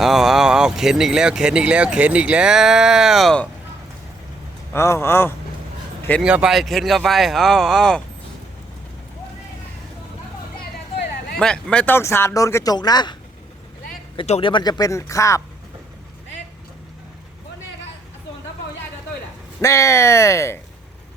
เอาเอาเอาเข็นอีกแล้ว เข็นอีกแล้ว เข็นอีกแล้ว เอาเอาเข็นเข้าไป เข็นเข้าไป เอาเอาไม่ ไม่ต้องสาดโดนกระจกนะ กระจกเดี๋ยวมันจะเป็นคราบ แน่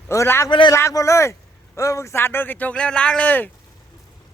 เออล้างไปเลยล้างหมดเลย เออมึงสาดโดนกระจกแล้วล้างเลย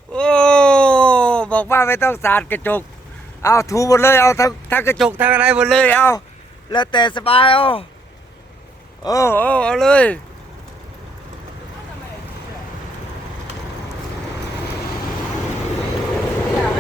โอ้ บอกว่าไม่ต้องสาดกระจก เอาถูหมดเลยเอาทั้งทั้งกระจกทั้งอะไรหมดเลยเอาแล้วแต่สบายเอาโอ้โอ้เอาเลย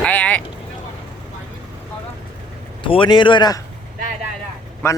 ไอ้ไอ้ถูอันนี้ด้วยนะได้ได้ได้มัน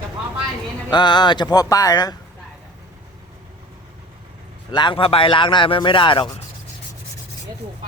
เฉพาะป้ายนี้นะเออเออเฉพาะป้ายนะได้ได้ล้างผ้าใบล้างได้ไหมไม่ได้หรอกเดี๋ยวถูกป้ายให้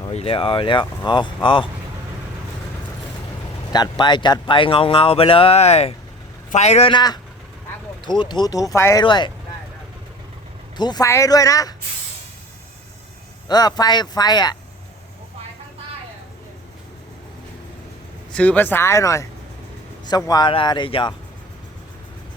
เอาอีกแล้วเอาอีกแล้วเอาเอาจัดไปจัดไปเงาเงาไปเลย ไฟด้วยนะ ถูถูถูไฟให้ด้วย ถูไฟให้ด้วยนะ เออไฟไฟอะผมไปข้างใต้อะสื่อภาษาหน่อยสวาราเดียอ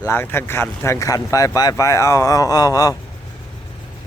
ล้างทั้งคันทั้งคันไปไปไปเอาเอาเอาเอา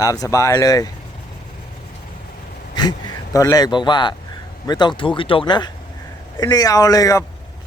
ตามสบายเลย ตอนแรกบอกว่า ไม่ต้องถูกระจกนะไอ้นี่เอาเลยครับ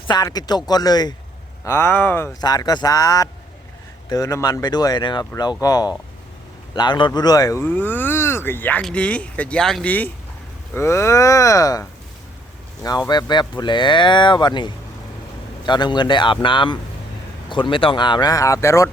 สาดกระจกก่อนเลยเอาสาดก็สาดเติมน้ำมันไปด้วยนะครับ เราก็ล้างรถไปด้วยอือก็ยังดีก็ยังดี เออ เงาแวบๆผุดแล้ววันนี้ เจ้าน้ำเงินได้อาบน้ำคนไม่ต้องอาบนะ อาบแต่รถ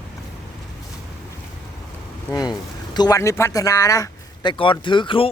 อืมทุกวันนี้พัฒนานะ แต่ก่อนถือครุ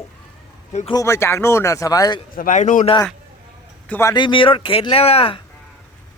ถือครุมาจากนู่นน่ะสบายสบายนู่นนะทุกวันนี้มีรถเข็นแล้วนะ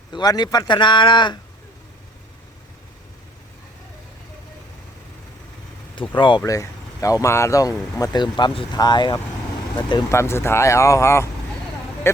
ทุกวันนี้พัฒนานะทุกรอบเลย เรามาต้องมาเติมปั๊มสุดท้ายครับ มาเติมปั๊มสุดท้ายเอาเอา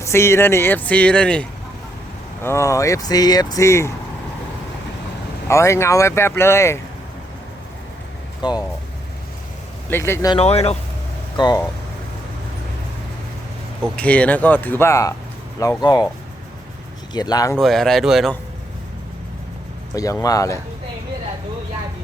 FC นะนี่ FC นะนี่อ๋อ FC FC เอาให้เงาไว้แป๊บเลย ก็เล็กๆน้อยๆเนาะก็ โอเคนะก็ถือว่าเราก็ขี้เกียจล้างด้วยอะไรด้วยเนาะก็ยังว่าเลยดูเต็มนี่แหละดูยากดี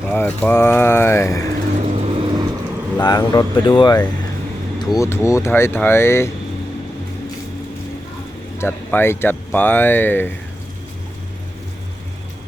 ไปไปล้างรถไปด้วย ถูถูไทยไทยจัดไปจัดไป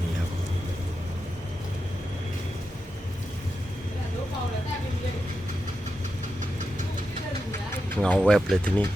นี่ครับ เงาแวบเลยทีนี้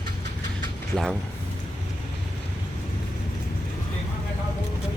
ล้าง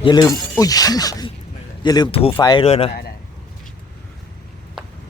อย่าลืม อุ้ย อย่าลืมถูไฟด้วยนะได้ได้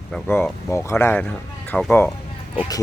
เราก็บอกเขาได้นะครับเขาก็โอเค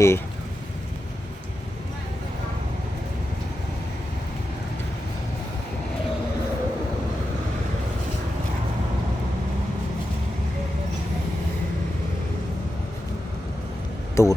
ตูด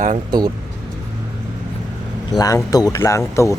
ล้างตูด ล้างตูดล้างตูด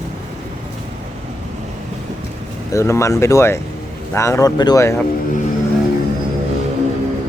เติมน้ำมันไปด้วย ล้างรถไปด้วยครับ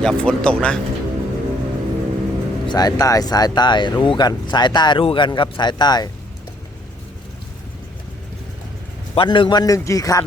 อย่าฝนตกนะ สายใต้สายใต้รู้กัน สายใต้รู้กันครับสายใต้ วันหนึ่งวันหนึ่งกี่คัน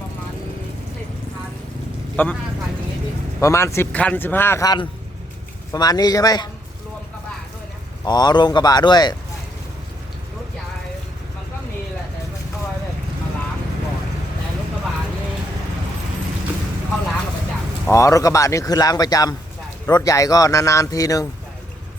ประมาณสิบคันประมาณห้าคันอย่างงี้พี่ประมาณสิบคันสิบห้าคัน ประมาณนี้ใช่ไหมรวมรวมกระบะด้วยนะอ๋อรวมกระบะด้วย รถใหญ่มันก็มีแหละแต่มันเข้าไว้แบบมาล้างก่อนแต่รถกระบะนี่เข้าล้างกับประจ อ๋อรถกระบะนี่คือล้างประจำำใช่รถใหญ่ก็นานๆทีนึงใช่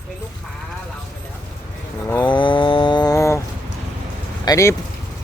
เป็นลูกค้าเราไปแล้วโอ้ไอ้นี่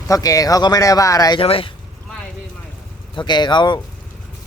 เท่าแก่เขาก็ไม่ได้ว่าอะไรใช่ไหมไม่พี่ไม่เท่าแก่เขา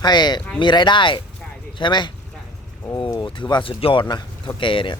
ให้มีรายได้ ใช่พี่ใช่ไหมใช่โอ้ถือว่าสุดยอดนะเท่าแก่เนี่ย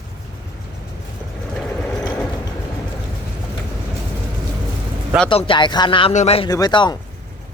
เราต้องจ่ายค่าน้ำด้วยไหมหรือไม่ต้อง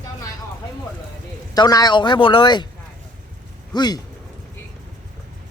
เจ้านายออกให้หมดเลยพี่เจ้านายออกให้หมดเลยใช่ครับ เฮ้ย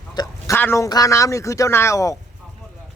เขาจะค่านงค่าน้ำนี่คือเจ้านายออก ออกหมดเลย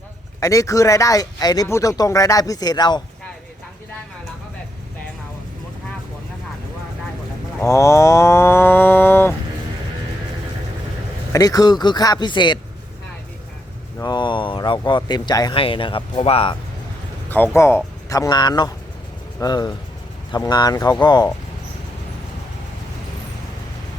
แล้วอันนี้คือรายได้ไอ้นี่พูดตรงๆรายได้พิเศษเรา ใช่พี่ตังค์ที่ได้มาเราก็แบบแบ่งเอาสมมติห้าคนนะถามว่าได้คนละเท่าไหร่อ๋อ อันนี้คือคือค่าพิเศษ ใช่พี่ครับออ๋อเราก็เต็มใจให้นะครับ เพราะว่าเขาก็ทำงานเนาะเออทำงานเขาก็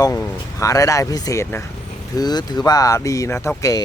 ต้องหารายได้พิเศษนะ ถือถือว่าดีนะเท่าแก่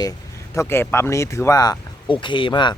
เท่าแก่ปั๊มนี้ถือว่าโอเคมาก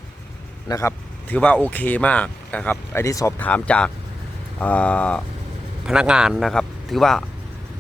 นะครับ ถือว่าโอเคมากนะครับอันนี้สอบถามจากพนักงานนะครับ ถือว่า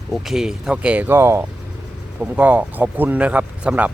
โอเค เท่าแก่ก็ผมก็ขอบคุณนะครับสำหรับ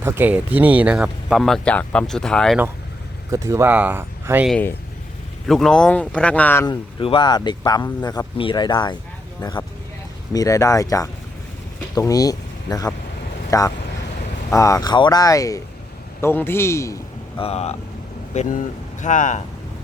เท่าแก่ที่นี่นะครับปั๊มบาจากปั๊มสุดท้ายเนาะก็ถือว่าให้ลูกน้องพนักงานหรือว่าเด็กปั๊มนะครับมีรายได้ นะครับ มีรายได้จากตรงนี้นะครับ จากาเขาได้ตรงที่เป็นค่า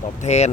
ตอบแทน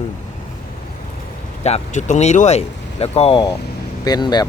จากจุดตรงนี้ด้วย แล้วก็เป็นแบบ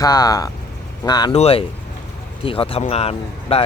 ค่างานด้วยที่เขาทำงานได้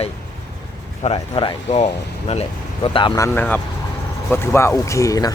เท่าไหร่เท่าไหร่ก็นั่นแหละก็ตามนั้นนะครับ ก็ถือว่าโอเคนะ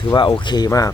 ถือว่าโอเคมาก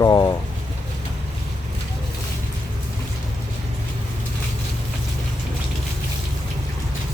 ก็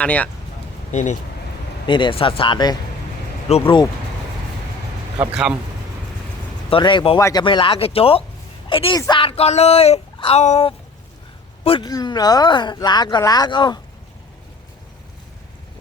อันเนี้ยนี่นี่นี่เนี่ยสัดสาดเลย รูปรูปคำคำตอนแรกบอกว่าจะไม่ล้างกระจก ไอ้นี่สาดก่อนเลย เอาปึ้นเออล้างก็ล้างเอา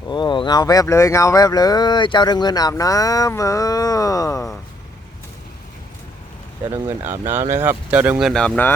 โอ้เงาแวบเลยเงาแวบเลย เจ้าได้เงินอาบน้ำเออเจ้าได้เงินอาบน้ำนะครับ เจ้าได้เงินอาบน้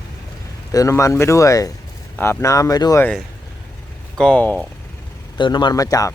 ำเติมน้ำมันไปด้วย อาบน้ำไปด้วย ก็เติมน้ำมันมาจาก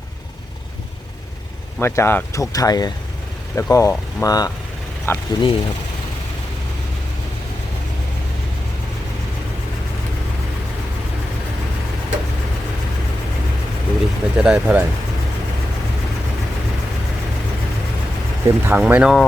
มาจากโชคชัยแล้วก็มาอัดอยู่นี่ครับ ดูดิมันจะได้เท่าไหร่ เต็มถังไหมนาะ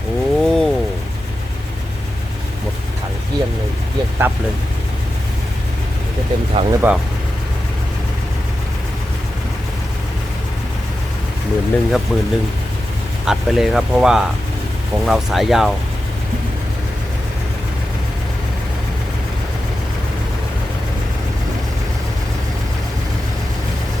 โอ้ หมดถังเกี้ยงเลยเกี้ยงตับเลย จะเต็มถังหรือเปล่าหมื่นหนึ่งครับหมื่นหนึ่งอัดไปเลยครับ เพราะว่าของเราสายยาว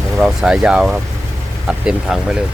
ของเรา สายยาวครับ อัดเต็มถังไปเลย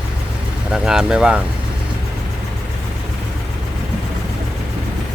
พนักงานไม่ว่าง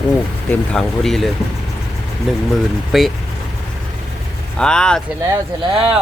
อู้เต็มถังพอดีเลยหนึ่งหมื่นเป๊ะอ้าเสร็จแล้วเสร็จแล้ว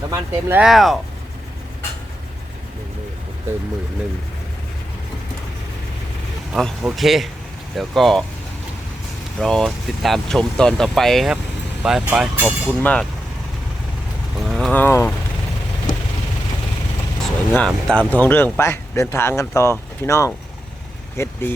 น้ำมันเต็มแล้วหนึ่งหมื่นผมเติมหมื่นหนึ่งอ๋อโอเค เดี๋ยวก็รอติดตามชมตอนต่อไปครับ ไปไปขอบคุณมากอ้าว วยงามตามท้องเรื่องไป เดินทางกันต่อพี่น้องเฮ็ดดี